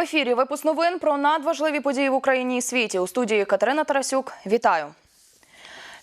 ефірі випуск новин про надважливі події в Україні і світі. У студії Катерина Тарасюк. Вітаю.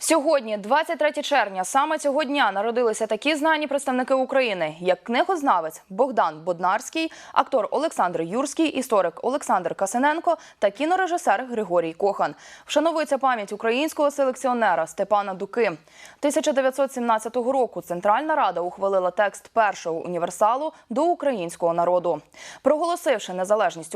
Сьогодні, 23 червня, саме цього дня народилися такі знані представники України, як книгознавець Богдан Боднарський, актор Олександр Юрський, історик Олександр Касиненко та кінорежисер Григорій Кохан. Вшановується пам'ять українського селекціонера Степана Дуки. 1917 року Центральна Рада ухвалила текст першого універсалу до українського народу, проголосивши незалежність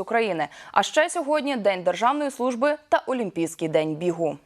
України. А ще сьогодні День державної служби та Олімпійський день бігу.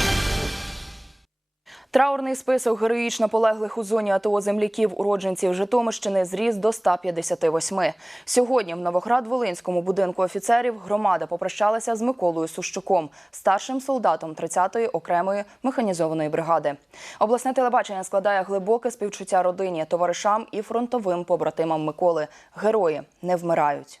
Траурний список героїчно полеглих у зоні АТО земляків уродженців Житомирщини зріс до 158. Сьогодні в Новоград-Волинському будинку офіцерів громада попрощалася з Миколою Сущуком, старшим солдатом 30-ї окремої механізованої бригади. Обласне телебачення складає глибоке співчуття родині, товаришам і фронтовим побратимам Миколи. Герої не вмирають.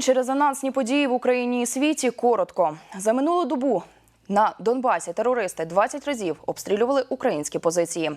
Чи резонансні події в Україні і світі коротко за минулу добу. На Донбасі терористи 20 разів обстрілювали українські позиції.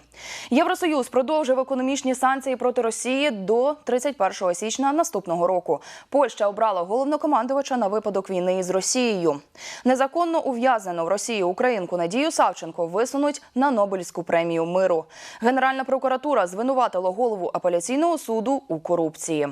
Євросоюз продовжив економічні санкції проти Росії до 31 січня наступного року. Польща обрала головнокомандувача на випадок війни із Росією. Незаконно ув'язнену в Росії українку Надію Савченко висунуть на Нобелівську премію миру. Генеральна прокуратура звинуватила голову апеляційного суду у корупції.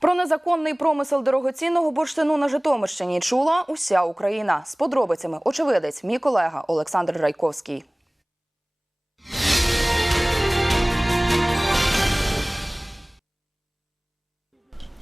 Про незаконний промисел дорогоцінного бурштину на Житомирщині чула уся Україна. З подробицями очевидець, мій колега Олександр Райковський.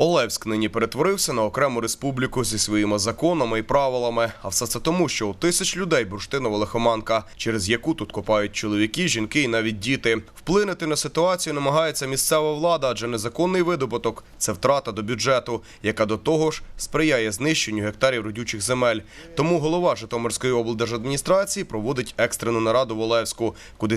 Олевськ нині перетворився на окрему республіку зі своїми законами і правилами. А все це тому, що у тисяч людей бурштинова лихоманка, через яку тут копають чоловіки, жінки і навіть діти. Вплинути на ситуацію намагається місцева влада, адже незаконний видобуток це втрата до бюджету, яка до того ж сприяє знищенню гектарів родючих земель. Тому голова Житомирської облдержадміністрації проводить екстрену нараду в Олевську, куди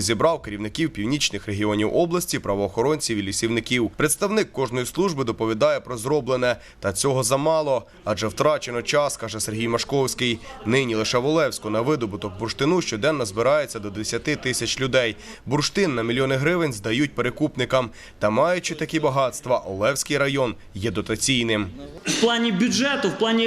зібрав керівників північних регіонів області, правоохоронців і лісівників. Представник кожної служби доповідає про зроблене, та цього замало, адже втрачено час, каже Сергій Машковський. Нині лише в Олевську на видобуток бурштину щоденно збирається до 10 тисяч людей. Бурштин на мільйони гривень здають перекупникам. Та маючи такі багатства, Олевський район є дотаційним. В плані бюджету, в плані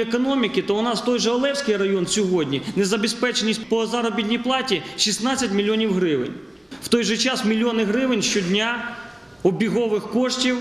економіки, то у нас той же Олевський район сьогодні незабезпеченість по заробітній платі 16 мільйонів гривень. В той же час мільйони гривень щодня обігових коштів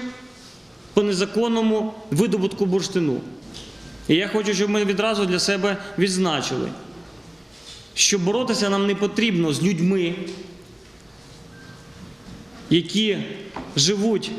по незаконному видобутку бурштину. І я хочу, щоб ми відразу для себе відзначили, що боротися нам не потрібно з людьми, які живуть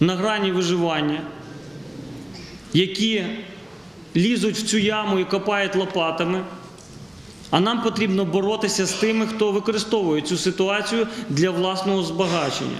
на грані виживання, які лізуть в цю яму і копають лопатами. А нам потрібно боротися з тими, хто використовує цю ситуацію для власного збагачення.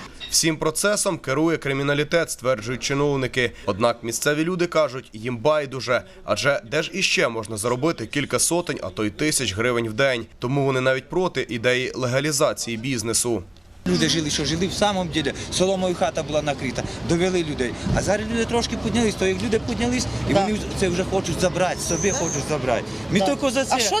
Всім процесом керує криміналітет, стверджують чиновники. Однак місцеві люди кажуть, їм байдуже, адже де ж іще можна заробити кілька сотень, а то й тисяч гривень в день. Тому вони навіть проти ідеї легалізації бізнесу. Люди жили, що жили в самому ділі, соломою хата була накрита, довели людей. А зараз люди трошки піднялись, то як люди піднялись, і вони це вже хочуть забрати, собі хочуть забрати. Ми тільки за це. А що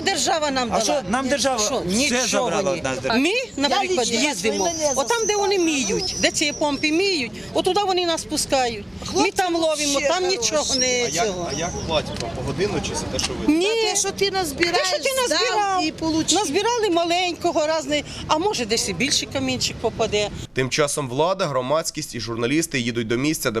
держава нам А що нам держава Що? все Нічого забрала від нас. Ми, наприклад, їздимо. Отам, де вони міють, де ці помпи міють, отуди вони нас пускають. Ми там ловимо, там нічого не цього. А як платять вам по годину чи за те, що ви? Ні, Те, що ти назбираєш, те, що ти назбирав, і получив. назбирали маленького разний, а може десь і більший камінчик попаде. Тим часом влада, громадськість і журналісти їдуть до місця, де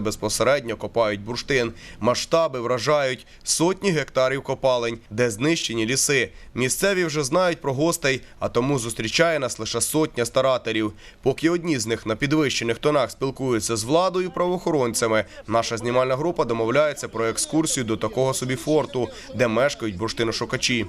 безпосередньо копають бурштин. Масштаби вражають сотні гектарів копалень, де знищені ліси. Місцеві вже знають про гостей, а тому зустрічає нас лише сотня старателів. Поки одні з них на підвищених тонах спілкуються з владою правоохоронцями, наша знімальна група домовляється про екскурсію до такого собі форту, де мешкають бурштиношукачі.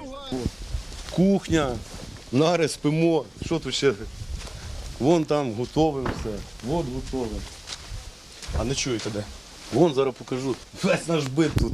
кухня, нари спимо. Що тут ще? Вон там готовим все. От готовим. А не чуєте де? Вон зараз покажу. Весь наш бит тут.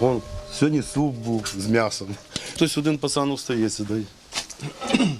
Вон, сьогодні суп був з м'ясом. Хтось один пацан устається, дай.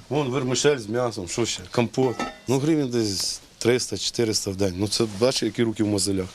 Вон вермишель з м'ясом, що ще? Компот. Ну, гривень десь 300-400 в день. Ну це бачиш, які руки в мозолях.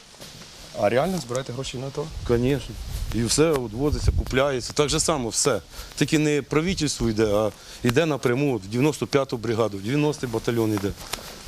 А реально збираєте гроші на то? Звісно. І все от возиться, купляється. Так же само все. Тільки не правительство йде, а йде напряму в 95-ту бригаду, в 90-й батальйон йде.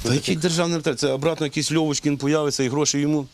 Та який державний? Це обратно якийсь Льовочкін появиться і гроші йому.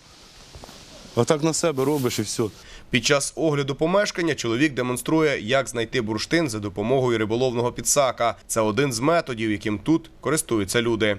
А так на себе робиш і все. Під час огляду помешкання чоловік демонструє, як знайти бурштин за допомогою риболовного підсака. Це один з методів, яким тут користуються люди.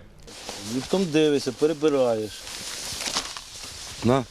Ліфтом дивишся, перебираєш. На.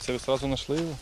Це ви одразу знайшли його?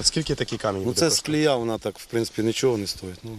А скільки такий камінь? Ну це з клея, вона так, в принципі, нічого не стоїть. Ну,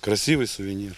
красивий сувенір.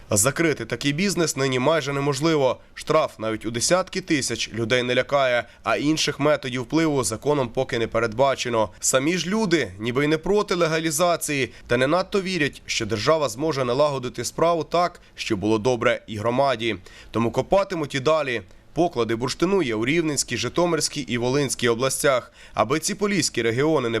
Закрити такий бізнес нині майже неможливо. Штраф навіть у десятки тисяч людей не лякає, а інших методів впливу законом поки не передбачено. Самі ж люди, ніби й не проти легалізації, та не надто вірять, що держава зможе налагодити справу так, що було добре і громаді. Тому копатимуть і далі. Поклади бурштину є у Рівненській, Житомирській і Волинській областях. Аби ці поліські регіони не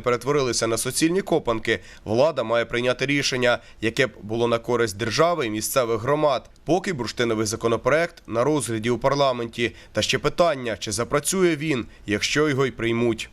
перетворилися на соцільні копанки, влада має прийняти рішення, яке б було на користь держави і місцевих громад. Поки бурштиновий законопроект на розгляді у парламенті. Та ще питання, чи запрацює він, якщо його й приймуть.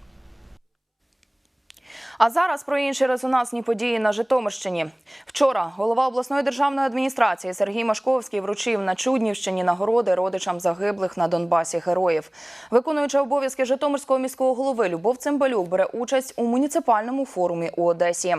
А зараз про інші резонансні події на Житомирщині. Вчора голова обласної державної адміністрації Сергій Машковський вручив на Чуднівщині нагороди родичам загиблих на Донбасі героїв. Виконуючи обов'язки Житомирського міського голови Любов Цимбалюк бере участь у муніципальному форумі у Одесі.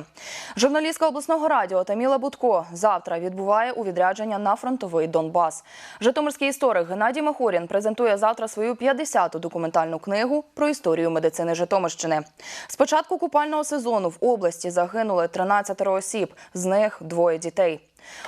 Журналістка обласного радіо Таміла Будко завтра відбуває у відрядження на фронтовий Донбас. Житомирський історик Геннадій Махорін презентує завтра свою 50-ту документальну книгу про історію медицини Житомирщини. З початку купального сезону в області загинули 13 осіб, з них двоє дітей.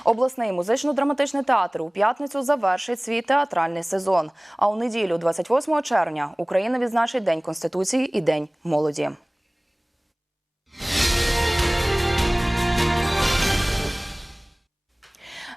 Обласний музично-драматичний театр у п'ятницю завершить свій театральний сезон. А у неділю, 28 червня, Україна відзначить День Конституції і День молоді.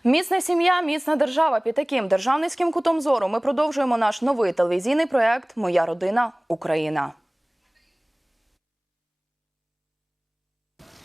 Міцна сім'я, міцна держава. Під таким державницьким кутом зору ми продовжуємо наш новий телевізійний проект Моя родина Україна.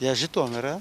Я з Житомира.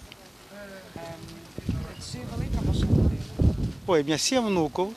Ой, у меня семь внуков.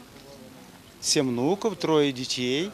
Семь внуков, трое детей.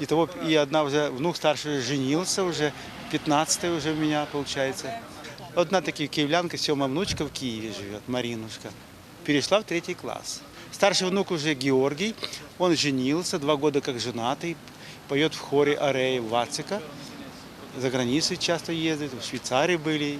И, того, и одна уже, внук старший женился уже, 15 уже у меня получается. Одна таки киевлянка, сьома внучка в Киеве живет, Маринушка. Перешла в третий класс. Старший внук уже Георгий, он женился, два года как женатый, поет в хоре Ареи Вацика. За границей часто ездит, в Швейцарии были,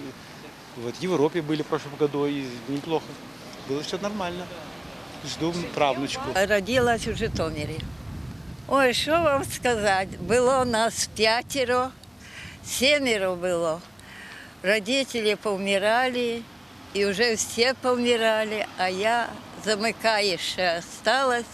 вот в Европе были в прошлом году, и неплохо. Было все нормально. Жду правнучку. Родилась у Житомирі. Ой, що вам сказати? Було нас п'ятеро, семеро було. Родителі повмирали, і вже всі повмирали, а я замикаюча осталась.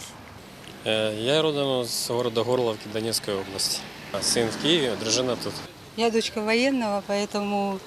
Е, Я родом з города Горловки Донецької області. А Син в Києві, дружина тут. Я дочка военного, поэтому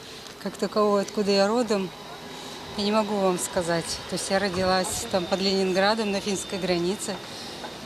как такового, откуда я родом, я не могу вам сказать. То есть я родилась там под Ленинградом на финской границе,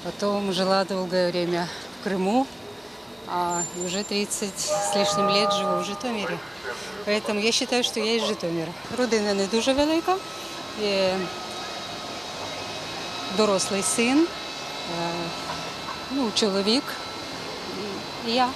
потом жила долгое время в Крыму, а уже 30 с лишним лет живу в Житомире. Поэтому я считаю, что я из Житомира. Родина не дуже велика. Дорослий син, е, ну, чоловік і я.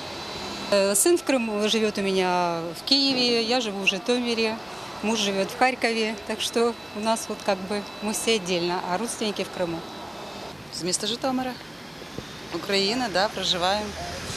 Э, Сын в Крыму живет у меня в Киеве, я живу в Житомире, муж живет в Харькове, так что у нас вот как бы мы все отдельно, а родственники в Крыму. З міста Житомира. Україна, да, проживаємо.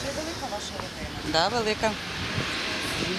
Чи велика ваша родина? Да, велика.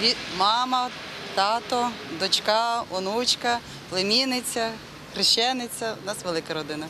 Дві- Мама, тато, дочка, онучка, племінниця, хрещениця. У нас велика родина.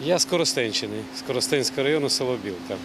Я з Коростенщини, з Коростенського району, село Білка.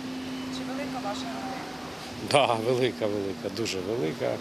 Так, да, велика, велика, дуже велика.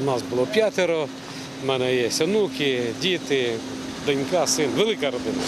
У нас було п'ятеро, в мене є онуки, діти, донька, син. Велика родина.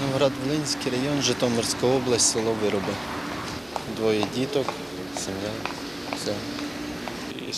Новоград-Волинський район, Житомирська область, село Вироби. Двоє діток, сім'я. Все.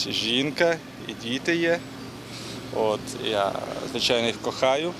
Є жінка, і діти є. От, я, звичайно, їх кохаю.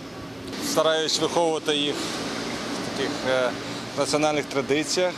Стараюсь виховувати їх в таких е, національних традиціях.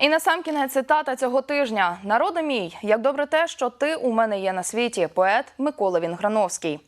І насамкінець цитата цього тижня: Народи мій, як добре те, що ти у мене є на світі. Поет Микола Вінграновський.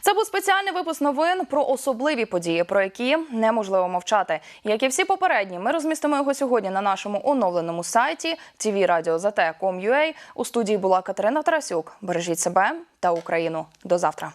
Це був спеціальний випуск новин про особливі події, про які неможливо мовчати. Як і всі попередні, ми розмістимо його сьогодні на нашому оновленому сайті tvradio.zt.com.ua. У студії була Катерина Тарасюк. Бережіть себе та Україну. До завтра.